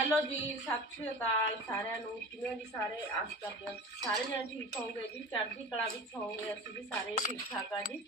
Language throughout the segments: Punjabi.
ਹੈਲੋ ਜੀ, ਸਤਿ ਸ਼੍ਰੀ ਅਕਾਲ ਸਾਰਿਆਂ ਨੂੰ। ਕਿਵੇਂ ਜੀ ਸਾਰੇ? ਆਸ ਕਰਦੇ ਹਾਂ ਸਾਰੇ ਜਣੇ ਠੀਕ ਹੋਵੋਗੇ ਜੀ। ਚੜ੍ਹਦੀ ਕਲਾ ਵਿੱਚ ਹੋਵੋਗੇ ਅਸੀਂ ਵੀ ਸਾਰੇ ਠੀਕ ਠਾਕ ਆ ਜੀ।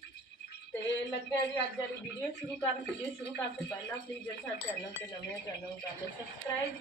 ਤੇ ਲੱਗਿਆ ਜੀ ਅੱਜ ਵਾਲੀ ਵੀਡੀਓ ਸ਼ੁਰੂ ਕਰਨ। ਵੀਡੀਓ ਸ਼ੁਰੂ ਕਰਨ ਤੋਂ ਪਹਿਲਾਂ ਪਲੀਜ਼ ਜਿਹੜੇ ਸਾਡੇ ਚੈਨਲ ਤੇ ਨਵੇਂ ਚੈਨਲ ਕਰ ਲਓ ਸਬਸਕ੍ਰਾਈਬ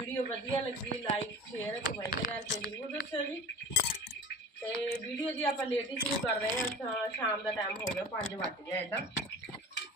ਵੀਡੀਓ ਵਧੀਆ ਲੱਗੀ ਲਾਈਕ ਸ਼ੇਅਰ ਕਮੈਂਟ ਕਰਕੇ ਜ਼ਰੂਰ ਦੱਸਿਓ ਜੀ। ਤੇ ਵੀਡੀਓ ਜੀ ਆਪਾਂ ਲੇਟ ਹੀ ਸ਼ੁਰੂ ਕਰ ਰਹੇ ਹਾਂ ਸ਼ਾ- ਸ਼ਾਮ ਦਾ ਟਾਈਮ ਹੋ ਗਿਆ 5 ਵੱਜ ਗਿਆ ਇਹ ਤਾਂ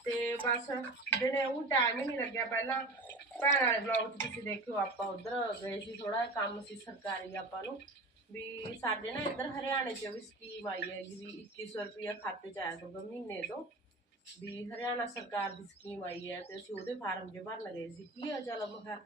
ਤੇ ਬਸ ਦਿਨੇ ਉਹ ਟਾਈਮ ਹੀ ਨਹੀਂ ਲੱਗਿਆ ਪਹਿਲਾਂ। ਭੈਣ ਵਾਲੇ ਵਲੌਗ 'ਚ ਤੁਸੀਂ ਦੇਖਿਓ, ਆਪਾਂ ਉਧਰ ਗਏ ਸੀ ਥੋੜਾ ਕੰਮ ਸੀ ਸਰਕਾਰੀ ਆਪਾਂ ਨੂੰ, ਵੀ ਸਾਡੇ ਨਾ ਇੱਧਰ ਹਰਿਆਣੇ 'ਚ ਵੀ ਸਕੀਮ ਆਈ ਹੈ ਵੀ 2100 ਰੁਪਇਆ ਖਾਤੇ 'ਚ ਆਇਆ ਕਰੂਗਾ ਮਹੀਨੇ ਤੋਂ, ਵੀ ਹਰਿਆਣਾ ਸਰਕਾਰ ਦੀ ਸਕੀਮ ਆਈ ਹੈ ਤੇ ਅਸੀਂ ਉਹਦੇ ਫਾਰਮ 'ਚ ਭਰਨ ਗਏ ਸੀ। ਕੀ ਆ ਚਲੋ ਮੈਂ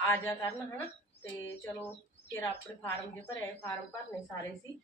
ਆ ਜਾ ਕਰਨ, ਹਨਾ? ਤੇ ਚਲੋ ਫਿਰ ਆਪਣੇ ਫਾਰਮ 'ਚ ਭਰੇ ਫਾਰਮ ਭਰਨੇ ਸਾਰੇ ਸੀ,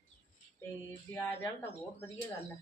ਤੇ ਜੇ ਆ ਜਾਣ ਤਾਂ ਬਹੁਤ ਵਧੀਆ ਗੱਲ ਹੈ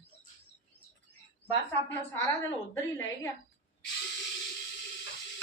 ਬਸ ਆਪਣਾ ਸਾਰਾ ਦਿਨ ਉਧਰ ਹੀ ਲੈ ਗਿਆ।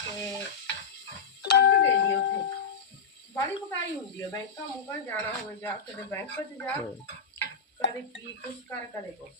ਤੇ ਥੱਕ ਗਏ ਜੀ ਉੱਥੇ। ਬੜੀ ਪਕਾਈ ਹੁੰਦੀ ਹੈ ਬੈਂਕਾਂ ਮੁਕਾਂ ਜਾਣਾ ਹੋਵੇ ਜਾ ਕਦੇ ਬੈਂਕ 'ਚ ਜਾ ਕਦੇ ਕੀ ਕੁਛ ਕਰ ਕਦੇ ਕੁਛ।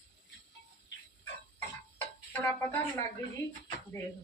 ਹੁਣ ਆਪਾਂ ਤਾਂ ਲੱਗ ਗਏ ਜੀ ਦੇਖ।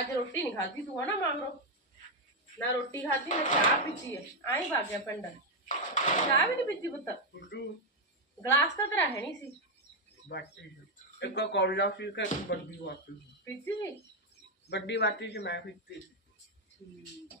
ਅੱਜ ਰੋਟੀ ਨਹੀਂ ਖਾਧੀ ਤੂੰ ਹਨਾ ਮੰਗਰੋ? ਨਾ ਰੋਟੀ ਖਾਧੀ ਨਾ ਚਾਹ ਪੀਤੀ ਹੈ ਆਈ ਭਾ ਗਿਆ ਪਿੰਡ। ਚਾਹ ਵੀ ਨਹੀਂ ਪੀਤੀ ਪੁੱਤ। ਗਲਾਸ ਤਾਂ ਤੇਰਾ ਹੈ ਨਹੀਂ ਸੀ। ਬਾਟੀ ਇੱਕ ਕੌੜਾ ਸੀ ਕਿ ਇੱਕ ਵੱਡੀ ਬਾਟੀ ਸੀ ਪੀਤੀ ਸੀ? ਵੱਡੀ ਬਾਟੀ ਚ ਮੈਂ ਪੀਤੀ ਸੀ।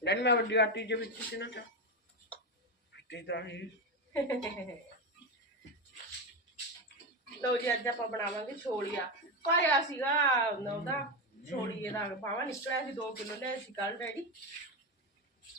ਲੈਣ ਮੈਂ ਵੱਡੀ ਬਾਟੀ ਚ ਪੀਤੀ ਸੀ ਨਾ ਚਾ ਪੀਤੀ ਤਾਂ ਹੀ ਲਓ ਜੀ ਅੱਜ ਆਪਾਂ ਬਣਾਵਾਂਗੇ ਛੋਲੀਆ। ਪਾਇਆ ਸੀਗਾ ਉਹਦਾ ਛੋਲੀਏ ਦਾ। ਪਾਵਾ ਨਿਕਲਿਆ ਸੀ 2 ਕਿਲੋ ਲਿਆ ਸੀ ਕੱਲ ਡੈਡੀ।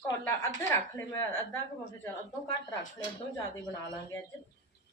ਕੋਲਾ ਅੱਧਾ ਰੱਖ ਲੈ ਮੈਂ ਅੱਧਾ ਕੁ ਮੈਂ ਚੱਲ ਅੱਧੋਂ ਘੱਟ ਰੱਖ ਲੈ ਅੱਧੋਂ ਜ਼ਿਆਦਾ ਬਣਾ ਲਾਂਗੇ ਅੱਜ।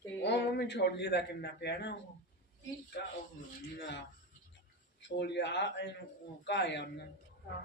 ਤੇ ਉਹ ਮੰਮੀ ਛੋਲੀ ਦਾ ਕਿੰਨਾ ਪਿਆ ਨਾ ਉਹ। ਕੀ? ਕਾ ਉਹ ਨਾ ਛੋਲੀਆ ਇਹਨੂੰ ਕਾਇਆ ਉਹਨਾਂ ਹਾਂ।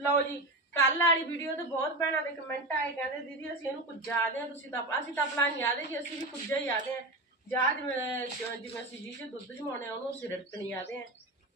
ਲਓ ਜੀ ਕੱਲ ਵਾਲੀ ਵੀਡੀਓ ਤੇ ਬਹੁਤ ਭੈਣਾਂ ਦੇ ਕਮੈਂਟ ਆਏ, ਕਹਿੰਦੇ, ਦੀਦੀ, ਅਸੀਂ ਇਹਨੂੰ ਕੁੱਜਾ ਆਦੇ ਆ, ਤੁਸੀਂ ਤਾਂ ਅਸੀਂ ਤਾਂ ਆਪਣਾ ਨਹੀਂ ਆਦੇ ਜੀ ਅਸੀਂ ਵੀ ਕੁੱਜਾ ਹੀ ਆਦੇ ਆ। ਜਾਂ ਜਿਵੇਂ ਜਿਵੇਂ ਅਸੀਂ ਜੀ ਚ ਦੁੱਧ ਜਮਾਉਣੇ ਆ, ਉਹਨੂੰ ਅਸੀਂ ਰਿੜਕ ਨਹੀਂ ਆਦੇ ਆ।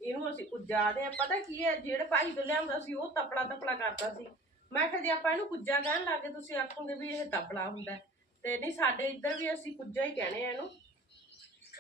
ਇਹਨੂੰ ਅਸੀਂ ਕੁੱਜਾ ਆਦੇ ਆ। ਪਤਾ ਕੀ ਹੈ ਜਿਹੜੇ ਭਾਈ ਤੋਂ ਲਿਆਉਂਦਾ ਸੀ, ਉਹ ਤਪਲਾ ਤਪਲਾ ਕਰਦਾ ਸੀ। ਮੈਂ ਕਿਹਾ, ਜੇ ਆਪਾਂ ਇਹਨੂੰ ਕੁੱਜਾ ਕਹਿਣ ਲੱਗੇ ਤੁਸੀਂ ਆਖੋਗੇ ਵੀ ਇਹ ਤਪਲਾ ਹੁੰਦਾ। ਤੇ ਨਹੀਂ, ਸਾਡੇ ਇੱਧਰ ਵੀ ਅਸੀਂ ਕੁੱਜਾ ਹੀ ਕਹਿੰਦੇ ਆ ਇਹਨੂੰ।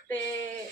ਤੇ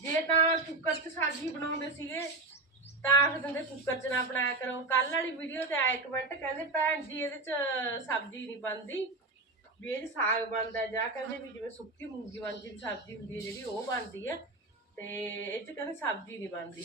ਜੇ ਤਾਂ ਕੁੱਕਰ 'ਚ ਸਬਜ਼ੀ ਬਣਾਉਂਦੇ ਸੀਗੇ ਤਾਂ ਆਖ ਦਿੰਦੇ ਕੁੱਕਰ 'ਚ ਨਾ ਬਣਾਇਆ ਕਰੋ। ਕੱਲ ਵਾਲੀ ਵੀਡੀਓ ਤੇ ਆਏ ਕਮੈਂਟ ਕਹਿੰਦੇ ਭੈਣ ਜੀ ਇਹਦੇ 'ਚ ਸਬਜ਼ੀ ਨਹੀਂ ਬਣਦੀ। ਵੀ ਇਹ ਸਾਗ ਬਣਦਾ ਜਾਂ ਕਹਿੰਦੇ ਵੀ ਜਿਵੇਂ ਸੁੱਕੀ ਮੂੰਗੀ ਵਾਂਜੀ ਦੀ ਸਬਜ਼ੀ ਹੁੰਦੀ ਹੈ ਜਿਹੜੀ ਉਹ ਬਣਦੀ ਹੈ। ਤੇ ਇਹ 'ਚ ਕਹਿੰਦੇ ਸਬਜ਼ੀ ਨਹੀਂ ਬਣਦੀ।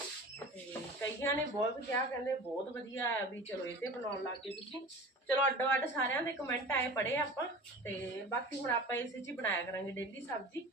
ਤੇ ਕਈਆਂ ਨੇ ਬਹੁਤ ਕਿਹਾ ਕਹਿੰਦੇ ਬਹੁਤ ਵਧੀਆ ਹੈ ਵੀ ਚਲੋ ਇਹ ਤੇ ਬਣਾਉਣ ਲੱਗ ਗਏ ਤੁਸੀਂ। ਚਲੋ ਅੱਡੋ ਅੱਡ ਸਾਰਿਆਂ ਦੇ ਕਮੈਂਟ ਆਏ ਪੜੇ ਆਪਾਂ। ਤੇ ਬਾਕੀ ਹੁਣ ਆਪਾਂ ਇਸੇ 'ਚ ਹੀ ਬਣਾਇਆ ਕਰਾਂਗੇ ਡੇਲੀ ਸਬਜ਼ੀ।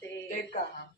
ਤੇ ਇੱਕ ਆ।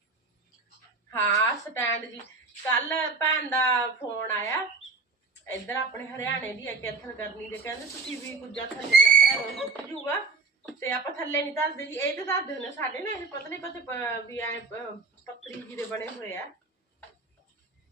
ਹਾਂ ਸਟੈਂਡ ਜੀ। ਕੱਲ ਭੈਣ ਦਾ ਫੋਨ ਆਇਆ, ਇੱਧਰ ਆਪਣੇ ਹਰਿਆਣੇ ਦੀ ਹੈ ਕੈਥਨ ਕਰਨੀ ਦੇ ਕਹਿੰਦੇ ਤੁਸੀਂ ਵੀ ਕੁੱਜਾ ਥੱਲੇ ਨਾ ਕਰੋ, ਰੁੱਕ ਜੂਗਾ ਤੇ ਆਪਾਂ ਥੱਲੇ ਨਹੀਂ ਧਰਦੇ ਜੀ, ਇਹ ਤੇ ਧਰਦੇ ਹੁੰਦੇ ਸਾਡੇ ਨਾ, ਇਹ ਪਤਲੇ ਪਤਲੇ ਵੀ ਐ ਪੱਤਰੀ ਜੀ ਦੇ ਬਣੇ ਹੋਏ ਆ।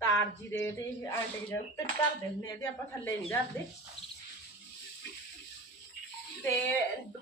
ਤਾਰ ਜੀ ਦੇ ਤੇ ਆਂਡੇ ਜਿਹੇ ਤੇ ਧਰਦੇ ਹੁੰਦੇ ਆ ਆਪਾਂ ਥੱਲੇ ਨਹੀਂ ਦੱਸਦੇ ਤੇ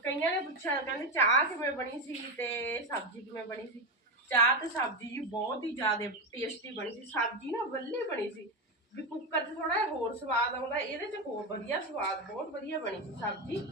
ਕਈਆਂ ਨੇ ਪੁੱਛਿਆ, ਕਹਿੰਦੇ ਚਾਹ ਕਿਵੇਂ ਬਣੀ ਸੀ ਤੇ ਸਬਜ਼ੀ ਕਿਵੇਂ ਬਣੀ ਸੀ? ਚਾਹ ਤੇ ਸਬਜ਼ੀ ਜੀ ਬਹੁਤ ਹੀ ਜ਼ਿਆਦਾ ਟੇਸਟੀ ਬਣੀ ਸੀ। ਸਬਜ਼ੀ ਨਾ ਵੱਲੇ ਬਣੀ ਸੀ। ਵੀ ਕੁੱਕਰ 'ਚ ਥੋੜਾ ਹੋਰ ਸਵਾਦ ਆਉਂਦਾ, ਇਹਦੇ 'ਚ ਹੋਰ ਵਧੀਆ ਸਵਾਦ, ਬਹੁਤ ਵਧੀਆ ਬਣੀ ਸੀ ਸਬਜ਼ੀ।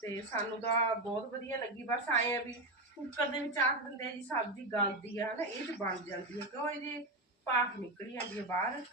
ਤੇ ਸਾਨੂੰ ਤਾਂ ਬਹੁਤ ਵਧੀਆ ਲੱਗੀ। ਬਸ ਆਏ ਆ ਵੀ ਕੁੱਕਰ ਦੇ ਵਿੱਚ ਆਖ ਦਿੰਦੇ ਆ ਜੀ, ਸਬਜ਼ੀ ਗਲਦੀ ਆ, ਹਨਾ, ਇਹ 'ਚ ਬਣ ਜਾਂਦੀ ਹੈ ਕਿਉਂ ਇਹਦੇ ਪਾਕ ਨਿਕਲ ਜਾਂਦੀ ਹੈ ਬਾਹਰ?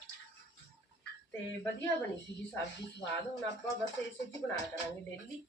ਤੇ ਵਧੀਆ ਬਣੀ ਸੀ ਜੀ ਸਬਜ਼ੀ, ਸਵਾਦ। ਹੁਣ ਆਪਾਂ ਬਸ ਇਸੇ 'ਚ ਬਣਾਇਆ ਕਰਾਂਗੇ ਡੇਲੀ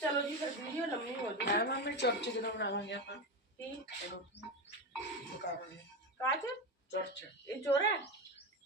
ਚਲੋ ਜੀ ਫਿਰ ਵੀਡੀਓ ਲੰਮੀ ਹੋ ਜੂ। ਮੈਂ ਮੰਮੀ ਚਰਚ ਕਿਦੋਂ ਬਣਾਵਾਂਗੇ ਆਪਾਂ। ਕੀ? ਇਹਨੂੰ ਦੁਕਾਨ ਕਾਚ ਚਰਚ। ਇਹ ਚੋਰਾ ਹੈ?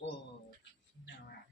ਉਹ ਨਾ।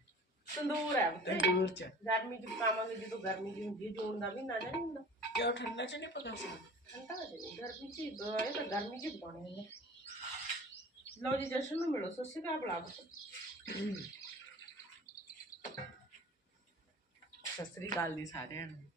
ਤੰਦੂਰ ਹੈ ਉੱਤੇ ਤੰਦੂਰ ਚ। ਗਰਮੀ ਚ ਪਕਾਵਾਂਗੇ ਜਦੋਂ ਗਰਮੀ ਦੀ ਹੁੰਦੀ ਹੈ ਜੂਨ ਦਾ ਮਹੀਨਾ ਜਾਂ ਨਹੀਂ ਹੁੰਦਾ। ਜੋ ਠੰਡਾ ਚ ਨਹੀਂ ਪਕਾ ਸਕਦਾ? ਠੰਡਾ ਹੋ ਜਾਏ ਗਰਮੀ ਚ ਹੀ ਬ- ਇਹ ਤਾਂ ਗਰਮੀ ਚ ਹੀ ਪਕਾਉਣੇ ਹੁੰਦੇ। ਲਓ ਜੀ ਜਸ਼ਨ ਨੂੰ ਮਿਲੋ ਸਤਿ ਸ਼੍ਰੀ ਅਕਾਲ ਬੁਲਾ ਦਿਓ। ਸਤਿ ਸ੍ਰੀ ਅਕਾਲ ਜੀ ਸਾਰਿਆਂ ਨੂੰ।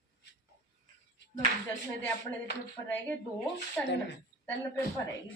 ਜੀ ਜਸ਼ਨ ਦੇ ਆਪਣੇ ਦੇ ਪੇਪਰ ਰਹਿ ਗਏ ਦੋ ਤਿੰਨ ਤਿੰਨ। ਪੇਪਰ ਰਹਿ ਗਏ।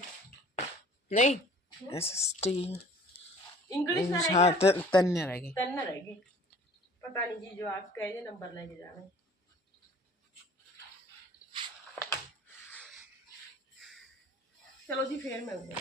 ਨਹੀਂ ਐਸਐਸਟੀ ਇੰਗਲਿਸ਼ ਦਾ ਰਹਿ ਹਾਂ ਗਿਆ? ਤ- ਤਿੰਨ ਰਹਿ ਗਏ। ਤਿੰਨ ਰਹਿ ਗਏ। ਪਤਾ ਨਹੀਂ ਜੀ ਜਵਾਬ ਕਹੇ ਜੇ ਨੰਬਰ ਲੈ ਕੇ ਜਾਣੇ। ਚਲੋ ਜੀ ਫੇਰ ਮਿਲਦੇ ਹਾਂ।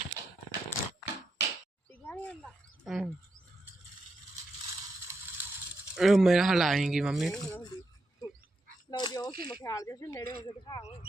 ਇਹ ਮੇਰਾ ਹਲ ਆਏਗੀ ਮੰਮੀ। ਨੂੰ। ਲਓ ਜੀ ਉਹ ਸੀ ਮਖਿਆਲ ਜਿਹਾ ਨੇੜੇ ਹੋ ਕੇ ਦਿਖਾਓ।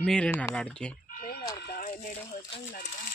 ਮੇਰੇ ਨਾਲ ਲੜ ਜੇ। ਨਹੀਂ ਲੜਦਾ ਇਹ ਨੇੜੇ ਹੋਏ ਤਾਂ ਨਹੀਂ ਲੜਦਾ।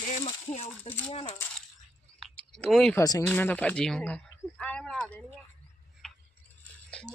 ਜੇ ਮੱਖੀਆਂ ਉੱਡ ਗਈਆਂ ਨਾ। ਤੂੰ ਹੀ ਫਸੇਂਗੀ ਮੈਂ ਤਾਂ ਭੱਜ ਜਾਊਂਗਾ ਐ ਬਣਾ ਦੇਣੀਆਂ।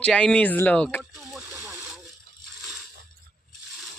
ਚਾਈਨੀਜ਼ ਲੋਕ ਮੋਟੂ ਮੋਟੂ ਬਣ ਜਾਣਗੇ।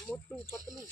ਮੋਟੂ ਪਤਲੂ।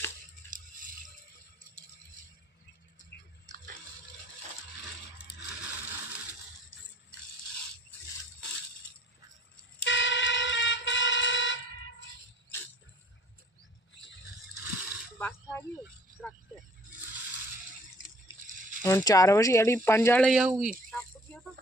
ਹੁਣ 4 ਵਜੇ ਵਾਲੀ 5 ਵਾਲੀ ਆਊਗੀ। ਟੱਪ ਗਿਆ ਤਾਂ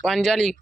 5 ਵਾਲੀ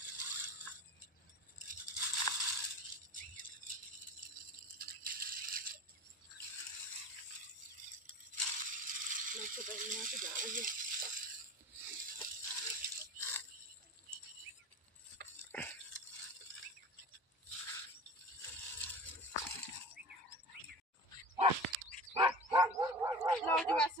ਲਓ ਜੀ ਬਸ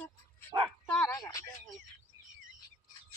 ਧਾਰਾ ਕੱਢਦੇ ਹੋਏ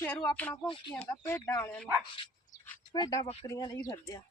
ਸ਼ੇਰੂ ਆਪਣਾ ਭੌਂਕੀਆਂ ਦਾ ਭੇਡਾਂ ਵਾਲਿਆਂ ਨੂੰ, ਭੇਡਾਂ ਬੱਕਰੀਆਂ ਲਈ ਫਿਰਦੇ ਆ।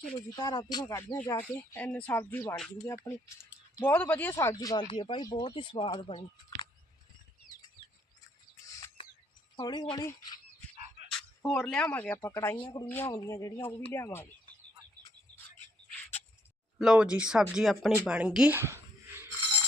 ਚਲੋ ਜੀ, ਧਾਰਾ ਧੂਰਾ ਕੱਢਦੇ ਜਾ ਕੇ ਐਨੇ ਸਬਜ਼ੀ ਬਣ ਜੂਗੀ ਆਪਣੀ। ਬਹੁਤ ਵਧੀਆ ਸਬਜ਼ੀ ਬਣਦੀ ਹੈ ਭਾਈ, ਬਹੁਤ ਹੀ ਸਵਾਦ ਬਣੀ। ਹੌਲੀ ਹੌਲੀ ਹੋਰ ਲਿਆਵਾਂਗੇ ਆਪਾਂ ਕੜਾਈਆਂ ਕੜੂਈਆਂ ਆਉਂਦੀਆਂ ਜਿਹੜੀਆਂ, ਉਹ ਵੀ ਲਿਆਵਾਂਗੇ। ਲਓ ਜੀ, ਸਬਜ਼ੀ ਆਪਣੀ ਬਣ ਗਈ।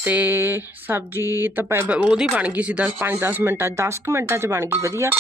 ਤੇ ਸਬਜ਼ੀ ਤਾਂ ਪੈ- ਉਹਦੀ ਬਣ ਗਈ ਸੀ 10 5-10 ਮਿੰਟਾਂ 10 ਕੁ ਮਿੰਟਾਂ ਚ ਬਣ ਗਈ ਵਧੀਆ।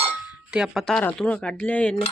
ਤੇ ਆਪਾਂ ਧਾਰਾਂ ਧੂਰਾ ਕੱਢ ਲਿਆ ਇਹਨੇ।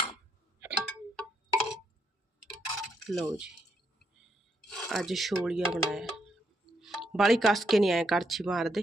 ਲਓ ਜੀ, ਅੱਜ ਛੋਲੀਆ ਬਣਾਇਆ। ਬਾਲੀ ਕੱਸ ਕੇ ਨਹੀਂ ਆਇਆ ਕਰਛੀ ਮਾਰਦੇ।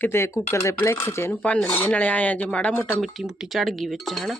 ਕਿਤੇ ਕੁੱਕਰ ਦੇ ਭਲੇਖੇ ਚ ਇਹਨੂੰ ਭੰਨ ਲਈਏ, ਨਾਲੇ ਆਇਆ ਜੇ ਮਾੜਾ ਮੋਟਾ ਮਿੱਟੀ ਮੁੱਟੀ ਝੜ ਗਈ ਵਿੱਚ, ਹਨਾ।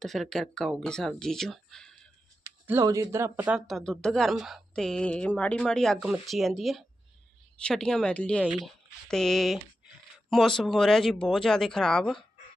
ਤਾਂ ਫਿਰ ਕਿਰਕ ਆਊਗੀ ਸਬਜ਼ੀ ਚੋਂ। ਲਓ ਜੀ, ਇੱਧਰ ਆਪਾਂ ਧਰਤਾ ਦੁੱਧ ਗਰਮ, ਤੇ ਮਾੜੀ ਮਾੜੀ ਅੱਗ ਮੱਚੀ ਜਾਂਦੀ ਹੈ। ਛਟੀਆਂ ਮੈਂ ਲਿਆਈ ਤੇ ਮੌਸਮ ਹੋ ਰਿਹਾ ਜੀ ਬਹੁਤ ਜ਼ਿਆਦਾ ਖਰਾਬ।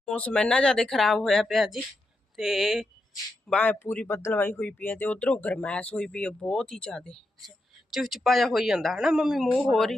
ਮੌਸਮ ਇੰਨਾ ਜ਼ਿਆਦਾ ਖਰਾਬ ਹੋਇਆ ਪਿਆ ਜੀ ਤੇ ਬਾਹ ਪੂਰੀ ਬੱਦਲਵਾਈ ਹੋਈ ਪਈ ਹੈ ਤੇ ਉਧਰੋਂ ਗਰਮੈਸ਼ ਹੋਈ ਪਈ ਹੈ ਬਹੁਤ ਹੀ ਜ਼ਿਆਦਾ। ਚਿਪਚਿਪਾ ਜਿਹਾ ਹੋਈ ਜਾਂਦਾ ਹਨਾ ਮੰਮੀ ਮੂੰਹ ਹੋ। ਰਹੀ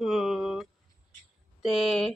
ਹੂੰ ਤੇ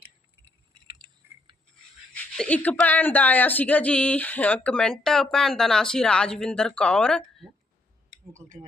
ਤੇ ਇੱਕ ਭੈਣ ਦਾ ਆਇਆ ਸੀਗਾ ਜੀ ਕਮੈਂਟ ਭੈਣ ਦਾ ਨਾਂ ਸੀ ਰਾਜਵਿੰਦਰ ਕੌਰ। ਤੇ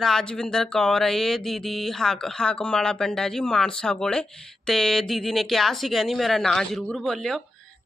ਰਾਜਵਿੰਦਰ ਕੌਰ ਇਹ ਦੀਦੀ ਹਾਕ ਹਾਕਮ ਵਾਲਾ ਪਿੰਡ ਹੈ ਜੀ ਮਾਨਸਾ ਕੋਲੇ। ਤੇ ਦੀਦੀ ਨੇ ਕਿਹਾ ਸੀ ਕਹਿੰਦੀ ਮੇਰਾ ਨਾਂ ਜ਼ਰੂਰ ਬੋਲਿਓ।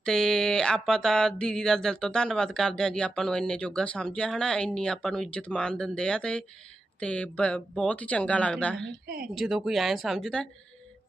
ਤੇ ਆਪਾਂ ਤਾਂ ਦੀਦੀ ਦਾ ਦਿਲ ਤੋਂ ਧੰਨਵਾਦ ਕਰਦੇ ਹਾਂ ਜੀ ਆਪਾਂ ਨੂੰ ਇੰਨੇ ਜੋਗਾ ਸਮਝਿਆ ਹਨਾ? ਇੰਨੀ ਆਪਾਂ ਨੂੰ ਇੱਜ਼ਤ ਮਾਨ ਦਿੰਦੇ ਆ ਤੇ ਤੇ ਬਹੁਤ ਹੀ ਚੰਗਾ ਲੱਗਦਾ। ਜਦੋਂ ਕੋਈ ਐਂ ਸਮਝਦਾ ਹੈ।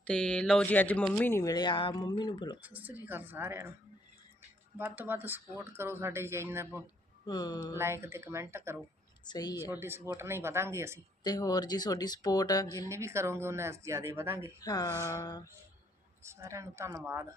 ਤੇ ਲਓ ਜੀ ਅੱਜ ਮੰਮੀ ਨਹੀਂ ਮਿਲੇ ਆ ਮੰਮੀ ਨੂੰ ਬੁਲਾਓ। ਸਤਿ ਸ੍ਰੀ ਅਕਾਲ ਸਾਰਿਆਂ ਨੂੰ। ਵੱਧ ਤੋਂ ਵੱਧ ਸਪੋਰਟ ਕਰੋ ਸਾਡੇ ਚੈਨਲ ਨੂੰ। ਹੂੰ। ਲਾਈਕ ਤੇ ਕਮੈਂਟ ਕਰੋ। ਸਹੀ ਹੈ। ਤੁਹਾਡੀ ਸਪੋਰਟ ਨਹੀਂ ਵਧਾਂਗੇ ਅਸੀਂ। ਤੇ ਹੋਰ ਜੀ ਤੁਹਾਡੀ ਸਪੋਰਟ ਜਿੰਨੇ ਵੀ ਕਰੋਗੇ ਉਹਨਾਂ ਜ਼ਿਆਦਾ ਵਧਾਂਗੇ। ਹਾਂ। ਸਾਰਿਆਂ ਨੂੰ ਧੰਨਵਾਦ।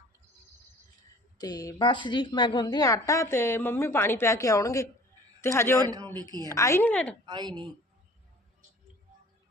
ਤੇ ਬਸ ਜੀ ਮੈਂ ਗੁੰਦੀ ਆਟਾ ਤੇ ਮੰਮੀ ਪਾਣੀ ਪਿਆ ਕੇ ਆਉਣਗੇ। ਤੇ ਹਜੇ ਉਹ ਨੂੰ ਆਈ ਨਹੀਂ ਲੈਟ ਆਈ ਨਹੀਂ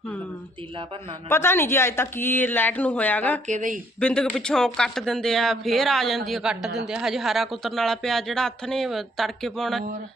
ਹੂੰ। ਪਤੀਲਾ ਭਰਨਾ ਨਾ। ਪਤਾ ਨਹੀਂ ਜੀ ਅੱਜ ਤੱਕ ਕੀ ਲਾਈਟ ਨੂੰ ਹੋਇਆਗਾ। ਕਿਹਦੇ ਹੀ। ਬਿੰਦਕ ਪਿੱਛੋਂ ਕੱਟ ਦਿੰਦੇ ਆ ਫੇਰ ਆ ਜਾਂਦੀ ਆ ਕੱਟ ਦਿੰਦੇ ਆ। ਹਜੇ ਹਰਾ ਕੁਤਰਨ ਵਾਲਾ ਪਿਆ ਜਿਹੜਾ ਹੱਥ ਨੇ ਤੜਕੇ ਪਾਉਣਾ।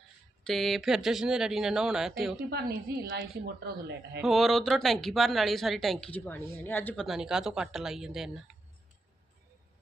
ਤੇ ਫਿਰ ਜਸ਼ਨ ਦੇ ਰੈਡੀ ਨੇ ਨਹਾਉਣਾ ਤੇ ਉਹ ਕੀ ਭਰਨੀ ਸੀ ਲਾਈ ਸੀ ਮੋਟਰ ਉਦੋਂ ਲੈਟ ਹੈ ਹੋਰ ਉਧਰੋਂ ਟੈਂਕੀ ਭਰਨ ਵਾਲੀ ਸਾਰੀ ਟੈਂਕੀ 'ਚ ਪਾਣੀ ਹੈ ਨਹੀਂ ਅੱਜ ਪਤਾ ਨਹੀਂ ਕਾਹ ਤੋਂ ਕੱਟ ਲਾਈ ਜਾਂਦੇ ਇੰਨਾ।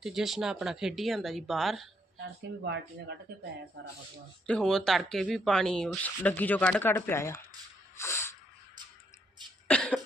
ਤੇ ਜਸ਼ਨ ਆਪਣਾ ਖੇਡੀ ਜਾਂਦਾ ਜੀ ਬਾਹਰ। ਤੜਕੇ ਵੀ ਬਾਲਟੀ ਨਾਲ ਕੱਢ ਕੇ ਪਾਇਆ ਸਾਰਾ ਭਗਵਾਨ ਤੇ ਹੋਰ ਤੜਕੇ ਵੀ ਪਾਣੀ ਉਸ ਡੱਗੀ ਚੋਂ ਕੱਢ ਕੱਢ ਪਿਆ ਆ।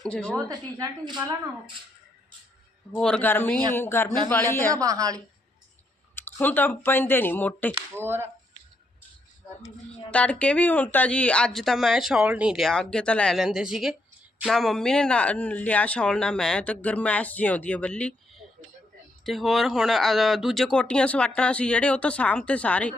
ਜਸ਼ਨ ਉਹ ਤੇ ਟੀ-ਸ਼ਰਟ ਨਹੀਂ ਪਾਲਾ ਨਾ ਉਹ। ਹੋਰ ਗਰਮੀ ਗਰਮੀ ਵਾਲੀ ਹੈ। ਬਾਹਾਂ ਵਾਲੀ। ਹੁਣ ਤਾਂ ਪੈਂਦੇ ਨਹੀਂ ਮੋਟੇ। ਹੋਰ ਤੜਕੇ ਵੀ ਹੁਣ ਤਾਂ ਜੀ, ਅੱਜ ਤਾਂ ਮੈਂ ਸ਼ਾਲ ਨਹੀਂ ਲਿਆ, ਅੱਗੇ ਤਾਂ ਲੈ ਲੈਂਦੇ ਸੀਗੇ। ਨਾ ਮੰਮੀ ਨੇ ਲਿਆ ਸ਼ਾਲ, ਨਾ ਮੈਂ, ਤਾਂ ਗਰਮੈਸ਼ ਜੀ ਆਉਂਦੀ ਹੈ ਬੱਲੀ। ਤੇ ਹੋਰ ਹੁਣ ਦੂਜੇ ਕੋਟੀਆਂ ਸਵਾਟਰਾਂ ਸੀ ਜਿਹੜੇ, ਉਹ ਤਾਂ ਸਾਂਭ ਤੇ ਸਾਰੇ।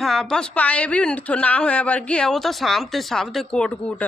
ਹਾਂ, ਬਸ ਪਾਏ ਵੀ ਨਾ ਹੋਇਆ ਵਰਗੇ ਆ, ਉਹ ਤਾਂ ਸਾਂਭ ਤੇ ਸਭ ਦੇ ਕੋਟ ਕੂਟ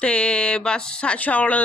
ਤੇ ਬਸ ਸਾ-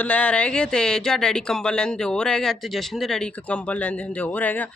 ਲੈ ਰਹਿ ਗਏ ਤੇ ਜਾਂ ਡੈਡੀ ਕੰਬਲ ਲੈਂਦੇ, ਉਹ ਰਹਿ ਗਿਆ, ਤੇ ਜਸ਼ਨ ਦੇ ਡੈਡੀ ਇੱਕ ਕੰਬਲ ਲੈਂਦੇ ਹੁੰਦੇ, ਉਹ ਰਹਿ ਗਿਆ।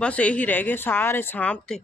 ਬਸ ਇਹੀ ਰਹਿ ਗਏ ਸਾਰੇ ਸਾਂਭ ਤੇ।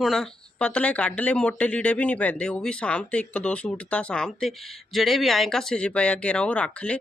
ਹੁਣ ਪਤਲੇ ਕੱਢ ਲਏ, ਮੋਟੇ ਲੀੜੇ ਵੀ ਨਹੀਂ ਪੈਂਦੇ, ਉਹ ਵੀ ਸਾਂਭ ਤੇ, ਇੱਕ ਦੋ ਸੂਟ ਤਾਂ ਸਾਂਭ ਤੇ, ਜਿਹੜੇ ਵੀ ਆਏ ਘੱਸੇ ਜੇ ਪਏ ਅੱਗੇ ਰਾਂ ਉਹ ਰੱਖ ਲਏ।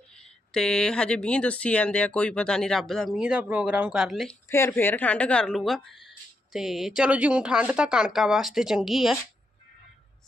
ਤੇ ਹਜੇ ਮੀਂਹ ਦੱਸੀ ਜਾਂਦੇ ਆ, ਕੋਈ ਪਤਾ ਨਹੀਂ ਰੱਬ ਦਾ ਮੀਂਹ ਦਾ ਪ੍ਰੋਗਰਾਮ ਕਰ ਲੇ ਫੇਰ ਫੇਰ ਠੰਡ ਕਰ ਲੂਗਾ ਤੇ ਚਲੋ ਜੀ ਊਂ ਠੰਡ ਤਾਂ ਕਣਕਾਂ ਵਾਸਤੇ ਚੰਗੀ ਹੈ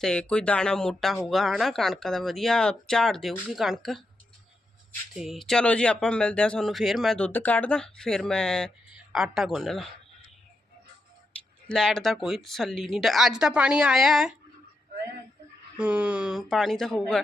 ਤੇ ਕੋਈ ਦਾਣਾ ਮੋਟਾ ਹੋਊਗਾ, ਹਨਾ, ਕਣਕ ਦਾ ਵਧੀਆ ਝਾੜ ਦੇਊਗੀ ਕਣਕ। ਤੇ ਚਲੋ ਜੀ, ਆਪਾਂ ਮਿਲਦੇ ਆ ਤੁਹਾਨੂੰ, ਫੇਰ ਮੈਂ ਦੁੱਧ ਕੱਢਦਾ, ਫਿਰ ਮੈਂ ਆਟਾ ਗੁੰਨ ਲਾਂ। ਲਾਈਟ ਦਾ ਕੋਈ ਤਸੱਲੀ ਨਹੀਂ। ਅੱਜ ਤਾਂ ਪਾਣੀ ਆਇਆ ਹੈ। ਹੂੰ ਪਾਣੀ ਤਾਂ ਹੋਊਗਾ।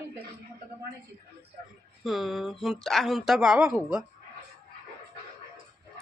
ਹੂੰ ਹੁਣ ਤਾਂ ਵਾਹਵਾ ਹੋਊਗਾ।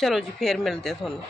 ਚਲੋ ਜੀ ਫੇਰ ਮਿਲਦੇ ਆ ਤੁਹਾਨੂੰ।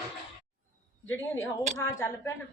ਜਿਹੜੀਆਂ ਨੇ ਉਹ ਹਾਂ ਚੱਲ ਪਿਆ ਨਾ।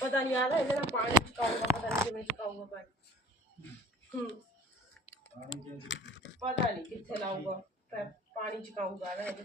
ਪਤਾ ਨਹੀਂ ਆਦਾ ਇਹਦੇ ਨਾਲ ਪਾਣੀ ਚਕਾਊਗਾ ਪਤਾ ਨਹੀਂ ਕਿਵੇਂ ਚਕਾਊਗਾ ਪਾਣੀ। ਹੂੰ। ਪਤਾ ਨਹੀਂ ਕਿੱਥੇ ਲਾਊਗਾ। ਪਾਣੀ ਚਕਾਊਗਾ ਨਾ ਇਹਦੇ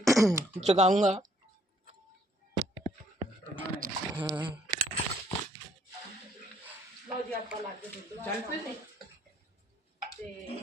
ਚਗਾਉਂਗਾ ਲਓ ਜੀ ਆਪਾਂ ਲਾ ਕੇ ਦੁੱਧ ਚੱਲ ਪਏ ਤੇ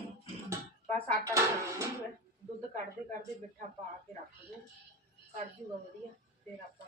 ਬਸ ਆਟਾ ਹੈ। ਦੁੱਧ ਕੱਢਦੇ ਕੱਢਦੇ ਮਿੱਠਾ ਪਾ ਕੇ ਰੱਖ ਦਿਓ ਕੱਢ ਜੂਗਾ ਵਧੀਆ ਫਿਰ ਆਪਾਂ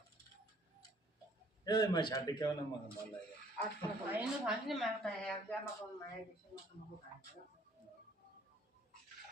ਇਹ ਮੈਂ ਛੱਡ ਕੇ ਉਹਨਾਂ ਮਨ ਮੰਨ ਲਾਇਆ ਆਟਾ ਪਾ- ਮੈਂ ਇਹਨੂੰ ਖਾਂਦੀ ਮੈਂ ਤਾਂ ਹੈ ਅੱਗੇ ਮੈਂ ਕੋਲ ਮੈਂ ਕਿਸੇ ਨੂੰ ਕੰਮ ਕੋ ਖਾਇਆ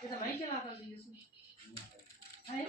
ਇਹ ਤਾਂ ਮੈਂ ਹੀ ਚਲਾ ਕਰਦੀ ਇਸ ਹੈ।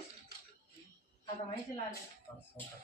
ਆ ਤਾਂ ਮੈਂ ਹੀ ਚਲਾ ਲੈ ਪੂਰੀਆਂ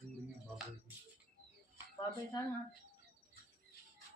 ਬਾਬੇ ਦੀ ਬਾਬੇ ਦਾ ਨਾ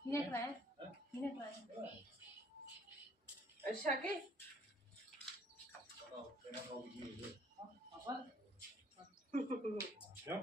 ਕਿਨੇ ਕਰਾਇਆ ਕਿਨੇ ਕਰਾਇਆ ਅੱਛਾ ਕਿ? ਪਤਾ ਉੱਤੇ ਨਾ ਕਹੋ ਕੀ ਹੋਵੇ ਬਾਬਾ ਕਿਉਂ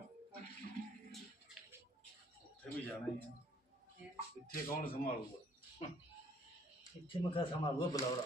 ਉੱਥੇ ਵੀ ਜਾਣਾ ਹੀ ਹੈ। ਇੱਥੇ ਕੌਣ ਸੰਭਾਲੂਗਾ? ਇੱਥੇ ਮੈਂ ਕਾ ਸੰਭਾਲੂਗਾ ਬਲੌੜਾ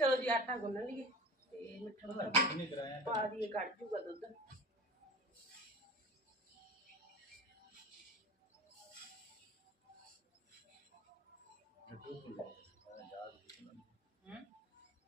ਚਲੋ ਜੀ ਆਟਾ ਗੁੰਨ ਲਈਏ। ਤੇ ਮਿੱਠਾ ਪਾ ਨਹੀਂ ਕਰਾਇਆ ਪਾ ਦਈਏ ਕੱਢ ਜੂਗਾ ਦੁੱਧ।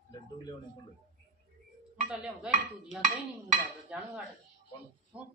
ਲੱਡੂ ਲਿਆਉਣੇ ਹੁਣ ਤਾਂ ਲਿਆਉਂਗਾ ਹੀ ਤੂੰ ਦੀਆਂ ਕਹੀਂ ਨਹੀਂ ਮੈਨੂੰ ਲੱਗਦਾ ਜਾਣੂ ਹਟ ਕੌਣ? ਹੂੰ?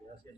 ਗਿਆ ਸੀ?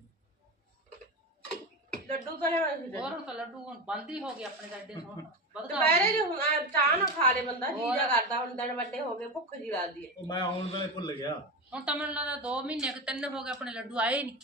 ਲੱਡੂ ਤਾਂ ਲਿਆਉਣੇ ਸੀ ਹੋਰ ਹੁਣ ਤਾਂ ਲੱਡੂ ਹੁਣ ਬੰਦ ਹੀ ਹੋ ਗਏ ਆਪਣੇ ਤਾਂ ਐਡੇ ਹੁਣ ਦੁਪਹਿਰੇ ਜੇ ਹੁਣ ਐਂ ਚਾਹ ਨਾ ਖਾ ਲੇ ਬੰਦਾ ਜੀਜਾ ਕਰਦਾ ਹੁਣ ਦਿਨ ਵੱਡੇ ਹੋ ਗਏ ਭੁੱਖ ਜੀ ਲੱਗਦੀ ਹੈ ਉਹ ਮੈਂ ਆਉਣ ਵੇਲੇ ਭੁੱਲ ਗਿਆ। ਹੁਣ ਤਾਂ ਮੈਨੂੰ ਲੱਗਦਾ 2 ਮਹੀਨੇ ਕਿ 3 ਹੋ ਗਏ ਆਪਣੇ ਲੱਡੂ ਆਏ ਨਹੀਂ।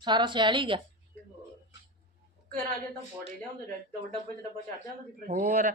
ਸਾਰਾ ਸਿਆਲ ਹੀ ਗਿਆ। ਕਿਰਾਂ ਜੇ ਤਾਂ ਬੋੜੇ ਲਿਆਉਂਦੇ ਨੇ, ਡੱਬ- ਡੱਬੇ ਚ ਡੱਬਾ ਚੜ ਜਾਂਦਾ ਸੀ ਫਰਿੱਜ 'ਚ। ਹੋਰ।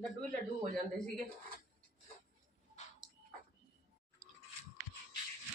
ਲੱਡੂ ਹੀ ਲੱਡੂ ਹੋ ਜਾਂਦੇ ਸੀਗੇ।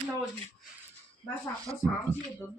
ਲਓ ਜੀ ਬਸ ਆਪਾਂ ਸਾਂਭੀਏ ਦੁੱਧ।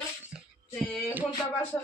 ਤੇ ਹੁਣ ਤਾਂ ਬਸ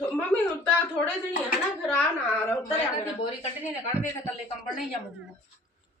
ਥੋ- ਮੰਮੀ ਹੁਣ ਤਾਂ ਥੋੜੇ ਦਿਨ ਹੀ ਆ ਹਨਾ ਫਿਰ ਆ ਨਾ ਉੱਧਰ ਆ ਮੈਂ ਗਿਆ ਬੋਰੀ ਕੱਢਣੀ ਨਾ ਕੱਢ ਦੇ ਤਾਂ ਕੱਲੇ ਕੰਬਲ ਨਹੀਂ ਜੰਮ ਜੂਗਾ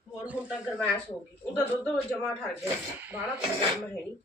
ਹੋਰ ਹੁਣ ਤਾਂ ਗਰਮੈਸ਼ ਹੋ ਗਈ ਉਹਦਾ ਦੁੱਧ ਜਮਾ ਠਰ ਗਿਆ ਬਾਹਲਾ ਕੋਈ ਗਰਮ ਹੈ ਨਹੀਂ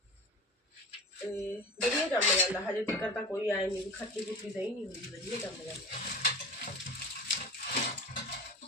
ਤੇ ਵਧੀਆ ਜੰਮ ਜਾਂਦਾ ਹਜੇ ਤੱਕ ਤਾਂ ਕੋਈ ਆਏ ਨਹੀਂ ਵੀ ਖੱਟੀ ਖੁੱਟੀ ਦਹੀਂ ਨਹੀਂ ਹੁੰਦੀ ਵਧੀਆ ਜੰਮ ਜਾਂਦਾ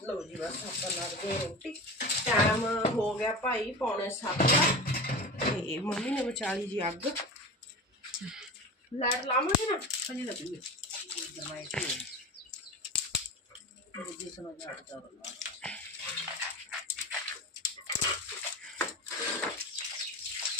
ਲਓ ਜੀ ਬਸ ਆਪਾਂ ਲੱਗਦੇ ਹਾਂ ਰੋਟੀ ਟਾਈਮ ਹੋ ਗਿਆ ਭਾਈ ਪੌਣੇ 7 ਦਾ ਤੇ ਮੰਮੀ ਨੇ ਵਿਚਾਲੀ ਜੀ ਅੱਗ ਲਾਈਟ ਲਾਵਾਂਗੇ ਨਾ ਪੰਜੀ ਲੱਗੂਗੀ ਤੇ ਦੂਜੀ ਸੁਣੋ ਜਾ ਤਾ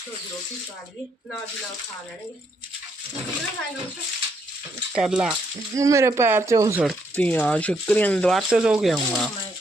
ਥੋੜੀ ਰੋਟੀ ਖਾ ਲਈਏ ਨਾਲ ਦੀ ਨਾਲ ਖਾ ਲੈਣਗੇ ਕਿਹੜਾ ਖਾਏਗਾ ਲਾ ਮੇਰੇ ਪੈਰ ਤੇ ਉਹ ਸੜਤੀ ਆ ਸ਼ੁਕਰੀਆ ਦੁਆਰ ਤੇ ਸੋ ਕੇ ਆਉਂਗਾ। ਮੈਂ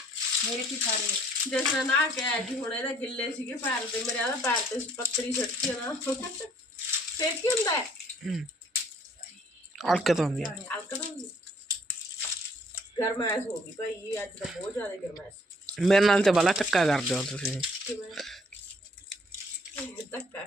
ਮੇਰੇ ਕੀ ਸਾਰੇ ਜਿਸ ਤਰ੍ਹਾਂ ਨਾ ਕਹਿ ਜੀ ਹੁਣ ਇਹਦੇ ਗਿੱਲੇ ਸੀਗੇ ਪੈਰ ਤੇ ਮੇਰੇ ਆਦਾ ਪੈਰ ਤੇ ਪੱਤਰੀ ਸੱਟੀ ਆ ਨਾ। ਫੇਰ ਕੀ ਹੁੰਦਾ ਹੈ? ਆ। ਅਲਕਦਾ ਹੁੰਦੀ ਗਰਮੈਸ਼ ਹੋ ਗਈ ਭਾਈ ਇਹ ਅੱਜ ਤਾਂ ਬਹੁਤ ਜ਼ਿਆਦਾ ਗਰਮੈਸ਼ ਮੇਰੇ ਨਾਲ ਤੇ ਬੜਾ ਧੱਕਾ ਕਰਦੇ ਹੋ ਤੁਸੀਂ। ਕਿਵੇਂ? ਧੱਕਾ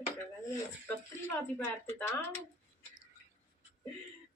ਧੱਕਾ ਕਹਿੰਦੇ ਪੱਤਰੀ ਵਾਦੀ ਪੈਰ ਤੇ ਤਾਂ।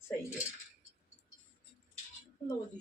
ਸਹੀ ਹੈ। ਲਓ ਜੀ।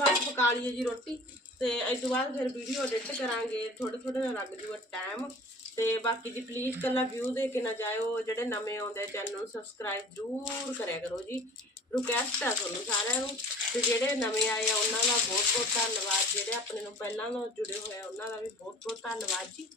ਬਸ ਪਕਾ ਲਈਏ ਜੀ ਰੋਟੀ ਤੇ ਇਸ ਤੋਂ ਬਾਅਦ ਫਿਰ ਵੀਡੀਓ ਐਡਿਟ ਕਰਾਂਗੇ। ਥੋੜੇ ਥੋੜੇ ਲੱਗ ਜੂਗਾ ਟਾਈਮ ਤੇ ਬਾਕੀ ਜੀ ਪਲੀਜ਼ ਕੱਲਾ ਵਿਊ ਦੇ ਕੇ ਨਾ ਜਾਇਓ, ਜਿਹੜੇ ਨਵੇਂ ਆਉਂਦੇ ਚੈਨਲ ਨੂੰ ਸਬਸਕ੍ਰਾਈਬ ਜ਼ਰੂਰ ਕਰਿਆ ਕਰੋ ਜੀ। ਰਿਕਵੈਸਟ ਹੈ ਤੁਹਾਨੂੰ ਸਾਰਿਆਂ ਨੂੰ, ਤੇ ਜਿਹੜੇ ਨਵੇਂ ਆਏ ਆ ਉਹਨਾਂ ਦਾ ਬਹੁਤ ਬਹੁਤ ਧੰਨਵਾਦ। ਜਿਹੜੇ ਆਪਣੇ ਨੂੰ ਪਹਿਲਾਂ ਤੋਂ ਜੁੜੇ ਹੋਏ ਆ, ਉਹਨਾਂ ਦਾ ਵੀ ਬਹੁਤ ਬਹੁਤ ਧੰਨਵਾਦ ਜੀ।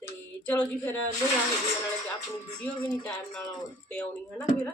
ਤੇ ਚਲੋ ਜੀ ਫਿਰ ਨਿਗਾਹ ਹੋ ਗਈ ਆਪਣੀ ਵੀਡੀਓ ਵੀ ਨਹੀਂ ਟਾਈਮ ਨਾਲ ਤੇ ਆਉਣੀ ਹੈ ਨਾ ਫਿਰ?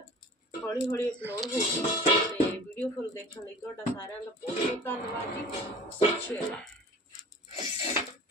ਹੌਲੀ ਹੌਲੀ ਅਪਲੋਡ ਹੋਊਗੀ ਤੇ ਵੀਡੀਓ ਫੁੱਲ ਦੇਖਣ ਲਈ ਤੁਹਾਡਾ ਸਾਰਿਆਂ ਦਾ ਬਹੁਤ ਬਹੁਤ ਧੰਨਵਾਦ ਜੀ। ਸਤਿ ਸ਼੍ਰੀ ਅਕਾਲ।